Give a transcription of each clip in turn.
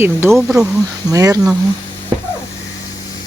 Всім доброго, мирного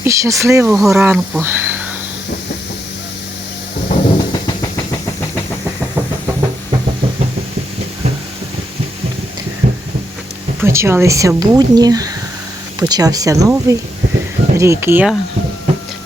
і щасливого ранку. Почалися будні, почався новий рік. І я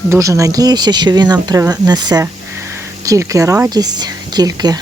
дуже надіюся, що він нам принесе тільки радість, тільки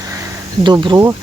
добро.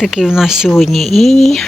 Такий у нас сьогодні іній.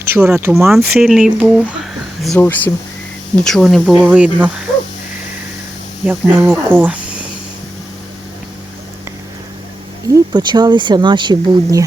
Вчора туман сильний був, зовсім нічого не було видно, як молоко. І почалися наші будні.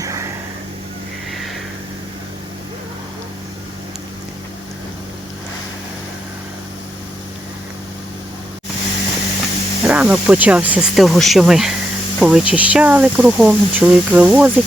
Ранок почався з того, що ми повичищали кругом, чоловік вивозить,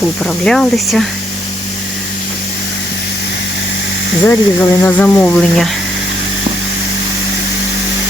поуправлялися, зарізали на замовлення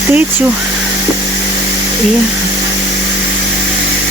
птицю і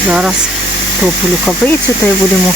зараз топлю капицю та й будемо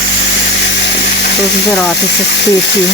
розбиратися з птицею.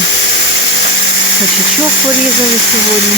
Качечок порізали сьогодні.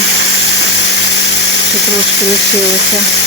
Трошки лишилося.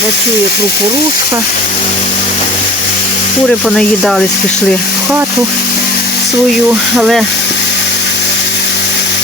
Працює кукурузка. Кури понаїдались, пішли в хату свою, але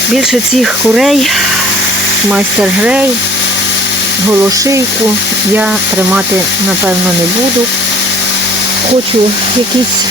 більше цих курей, майстер грей, голошийку я тримати, напевно, не буду. Хочу якісь,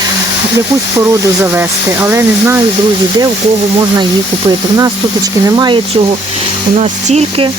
якусь породу завести, але не знаю, друзі, де у кого можна її купити. У нас туточки немає цього. У нас тільки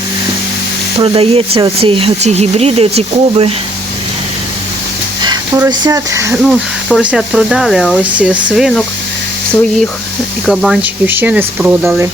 продається оці, оці гібриди, оці коби. Поросят, ну, поросят продали, а ось свинок своїх і кабанчиків ще не спродали.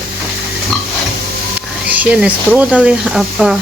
Ще не спродали, а, а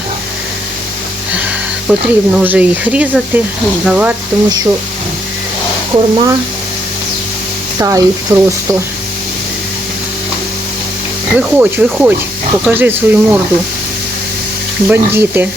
потрібно вже їх різати, здавати, тому що корма тають просто. Виходь, виходь, покажи свою морду. Бандити.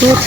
Тут.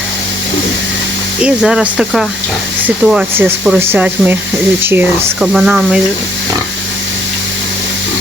І зараз така ситуація з поросятьми чи з кабанами.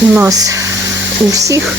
У нас у всіх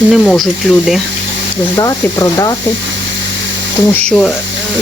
не можуть люди здати, продати, тому що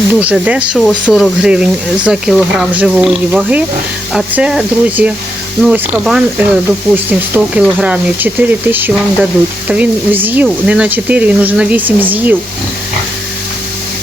дуже дешево, 40 гривень за кілограм живої ваги. А це, друзі, ну ось кабан, е, допустимо, 100 кілограмів, 4 тисячі вам дадуть. Та він з'їв не на 4, він уже на 8 з'їв.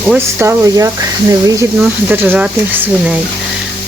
Ось стало як невигідно держати свиней.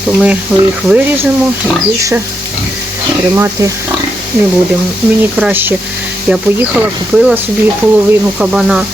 То ми їх виріжемо і більше тримати не будемо. Мені краще, я поїхала, купила собі половину кабана,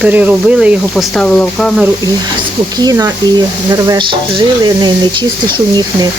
переробила його, поставила в камеру і спокійно, і не рвеш жили, не, не чистиш у них, не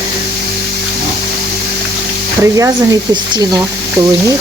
прив'язаний постійно коло ніг,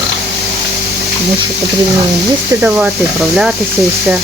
тому що потрібно їсти давати, вправлятися і все.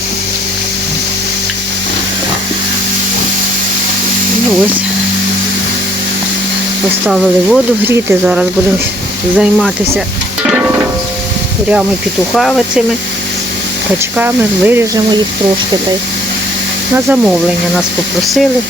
Ну ось поставили воду гріти, зараз будемо займатися курями петухами цими, качками, виріжемо їх трошки. Та й на замовлення нас попросили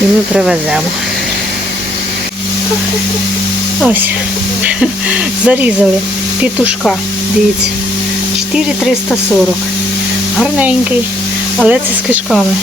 і ми привеземо. Ось, зарізали петушка, дивіться, 4340. Гарненький, але це з кишками.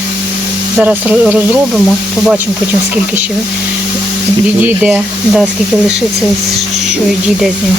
Зараз розробимо, побачимо потім, скільки ще відійде, да, скільки лишиться, що відійде з нього.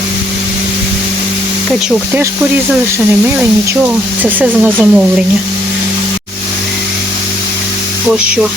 Качок теж порізали, ще не мили, нічого. Це все на замовлення. Ось що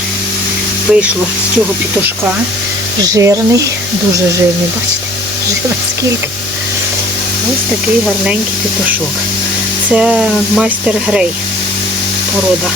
вийшло з цього пітушка. Жирний, дуже жирний, бачите? Жира скільки. Ось такий гарненький пітушок. Це майстер грей порода.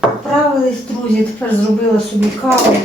Поправились, друзі, тепер зробила собі каву.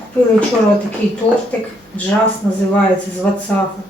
Купили вчора такий тортик, джаз називається з ватсапу.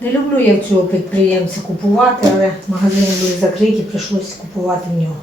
Не люблю я цього підприємця купувати, але магазини були закриті, прийшлося купувати в нього.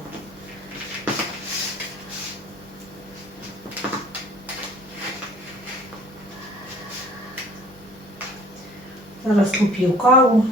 Зараз поп'ю каву.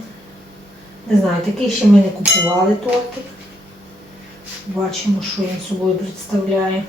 Не знаю, такий ще ми не купували тортик. Бачимо, що він собою представляє.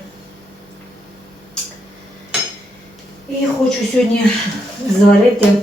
І хочу сьогодні зварити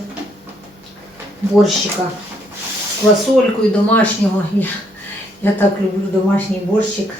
борщика з квасолькою домашнього. Я, я так люблю домашній борщик.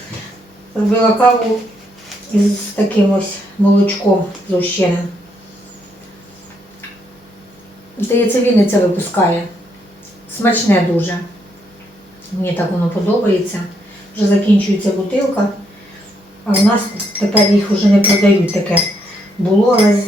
Робила каву із таким ось молочком згущеним. Здається, Вінниця випускає. Смачне дуже. Мені так воно подобається. Вже закінчується бутилка, а в нас тепер їх вже не продають таке. Було, але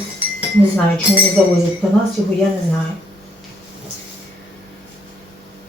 не знаю, чому не завозять по нас його, я не знаю.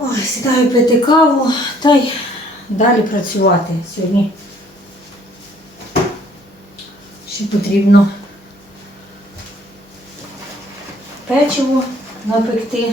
Ой, сідаю пити каву та й далі працювати сьогодні. Ще потрібно печиво напекти.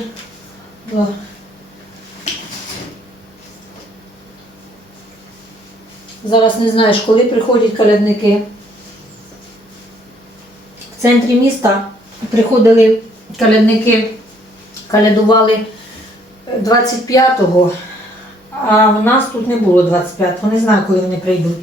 Зараз не знаєш, коли приходять колядники. В центрі міста приходили колядники, колядували 25-го, а в нас тут не було 25-го, не знаю, коли вони прийдуть.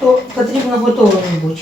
То потрібно готовим бути.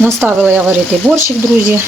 Наставила я варити борщик, друзі.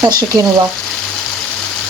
Перше кинула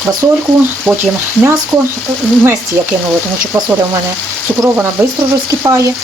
квасольку, потім м'яско. В месті я кинула, тому що квасоля в мене цукрована, швидко розкипає.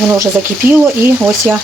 Воно вже закипіло і ось я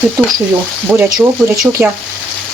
притушую бурячок. Бурячок я,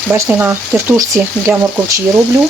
бачите, на тертушці для морковчі роблю.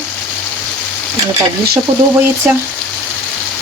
Мені так більше подобається.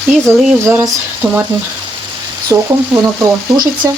І залию зараз томатним соком, воно протушиться.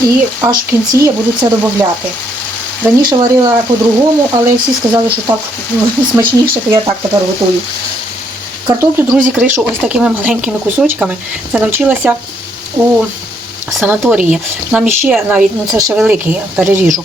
І аж в кінці я буду це додати. Раніше варила по-другому, але всі сказали, що так ну, смачніше, то я так тепер готую. Картоплю, друзі, кришу ось такими маленькими кусочками. Це навчилася у санаторії. Нам іще навіть, ну це ще великий, переріжу.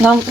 Нам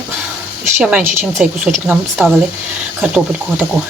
ще менше, ніж цей кусочок нам ставили картопельку таку.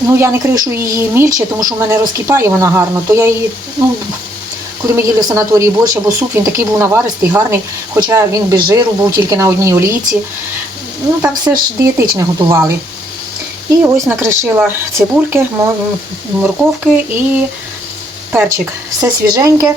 Ну, я не кришу її мільче, тому що в мене розкипає вона гарно, то я її, ну, коли ми їли в санаторії борщ або суп, він такий був наваристий, гарний, хоча він без жиру був тільки на одній олійці. Ну, там все ж дієтичне готували. І ось накришила цибульки, морковки і перчик. Все свіженьке.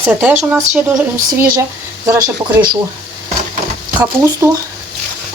Це теж у нас ще дуже свіже. Зараз ще покришу капусту.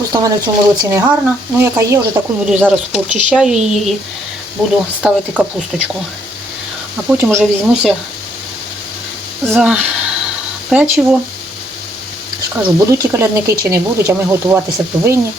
Капуста в мене в цьому році не гарна. Ну, яка є, вже таку буду зараз пообчищаю її і буду ставити капусточку. А потім вже візьмуся за печиво. Я ж кажу, будуть ті колядники чи не будуть, а ми готуватися повинні.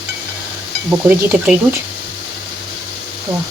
Бо коли діти прийдуть, то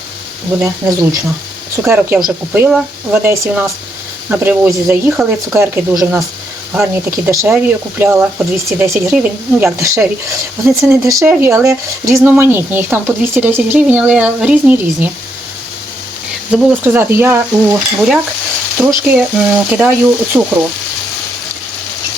буде незручно. Цукерок я вже купила в Одесі у нас на привозі. Заїхали. Цукерки дуже в нас гарні такі дешеві я купляла по 210 гривень. Ну як дешеві? Вони це не дешеві, але різноманітні. Їх там по 210 гривень, але різні різні. Забула сказати, я у буряк трошки кидаю цукру.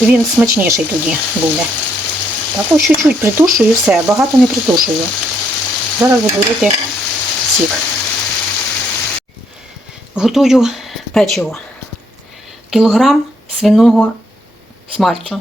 Він смачніший тоді буде. Так ось чуть-чуть притушую і все, багато не притушую. Зараз буду робити сік. Готую печиво. Кілограм свиного смальцю.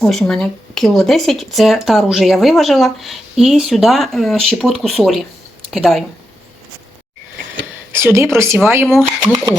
Ось у мене кіло 10, це тару вже я виважила. І сюди е, щепотку солі кидаю. Сюди просіваємо муку.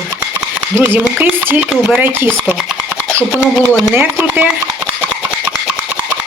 Друзі, муки стільки убере тісто, щоб воно було не круте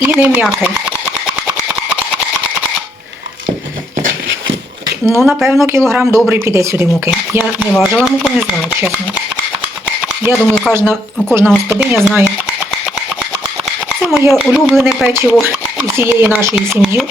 і не м'яке. Ну, напевно, кілограм добрий піде сюди муки. Я не важила муку, не знаю, чесно. Я думаю, кожна, кожна господиня знає. Це моє улюблене печиво всієї нашої сім'ї.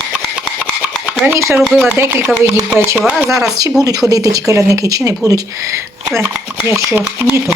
Раніше робила декілька видів печива, а зараз чи будуть ходити ті колядники, чи не будуть. Але якщо ні, то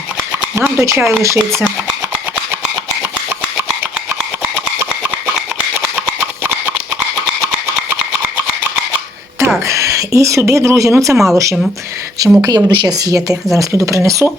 нам до чаю лишиться. Так, і сюди, друзі, ну це мало ще. Ще муки я буду ще сіяти. Зараз піду принесу.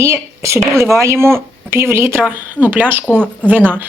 І сюди вливаємо пів літра, ну, пляшку вина.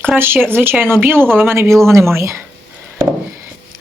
Краще, звичайно, білого, але в мене білого немає.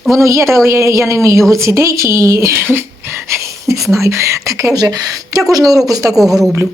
Воно є, але я, я не вмію його цідити і не знаю. Таке вже. Я кожного року з такого роблю.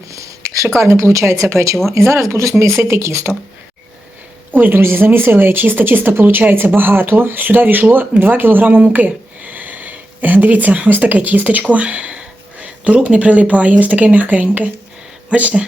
Шикарне виходить печиво. І зараз буду місити тісто. Ось, друзі, замісила я тісто. Тіста виходить багато. Сюди війшло 2 кг муки. Е, Дивіться, ось таке тістечко. До рук не прилипає, ось таке м'якеньке. Бачите?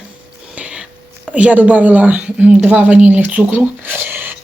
Я додала два ванільних цукру.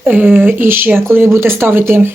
Е, І ще, коли ви будете ставити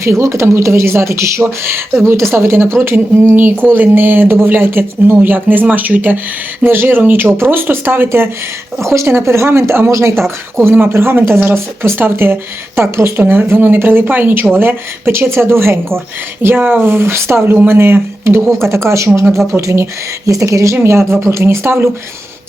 фігурки, там будете вирізати чи що, будете ставити на противень, ніколи не додавайте, ну як, не змащуйте не жиром, нічого. Просто ставите, хочете на пергамент, а можна і так. Кого нема пергамента, зараз поставте так, просто на, воно не прилипає нічого, але печеться довгенько. Я ставлю, у мене духовка така, що можна два противні. Є такий режим, я два противні ставлю,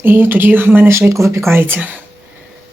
і тоді в мене швидко випікається.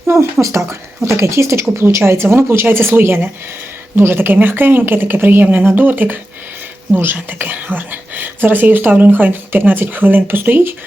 Ну, ось так. Отаке тістечко виходить. Воно виходить слоєне. Дуже таке м'якеньке, таке приємне на дотик. Дуже таке гарне. Зараз я її ставлю, нехай 15 хвилин постоїть.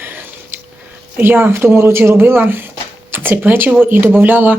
Я в тому році робила це печиво і додавала.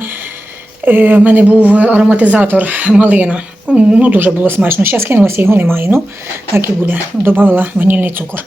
е, В мене був ароматизатор малина. Ну, дуже було смачно. Зараз кинулася, його немає. Ну, так і буде. Добавила ванільний цукор.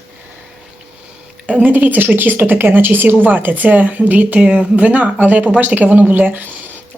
Не дивіться, що тісто таке, наче сірувате. Це від е, вина, але побачите, яке воно буде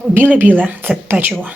біле-біле, це печиво.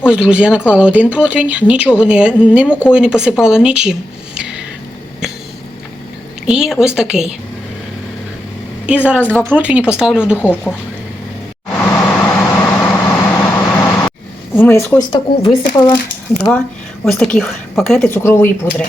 Ось, друзі, я наклала один противень, нічого не, ні мукою не посипала, нічим. І ось такий. І зараз два противні поставлю в духовку. В миску ось таку висипала два ось таких пакети цукрової пудри.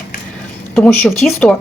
Тому що в тісто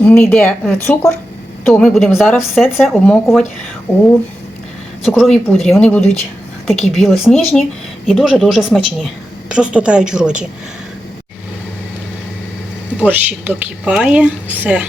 не йде е, цукор, то ми будемо зараз все це обмокувати у цукровій пудрі. Вони будуть такі білосніжні і дуже-дуже смачні. Просто тають в роті. Борщик докипає, все.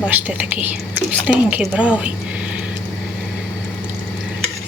Бачите, такий густенький, бравий.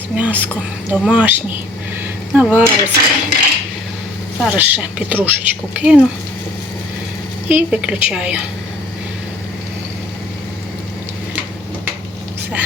З м'яском, домашній, наваристий. Зараз ще петрушечку кину і виключаю. Все.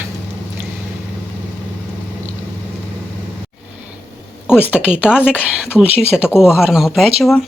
Ось такий тазик. Получився такого гарного печива,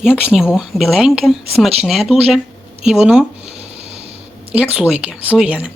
як снігу. Біленьке, смачне дуже. І воно як слойки, слоєне.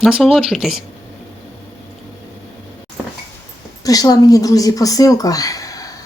Насолоджуйтесь. Прийшла мені, друзі, посилка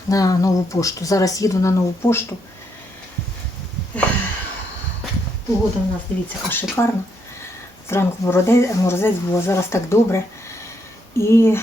на нову пошту. Зараз їду на нову пошту. Погода у нас, дивіться, шикарна. Зранку морозець, а зараз так добре. І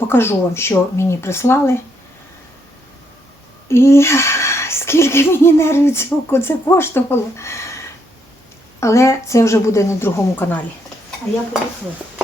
покажу вам, що мені прислали. І скільки мені нервів цього це коштувало. Але це вже буде на другому каналі. А я поїхала.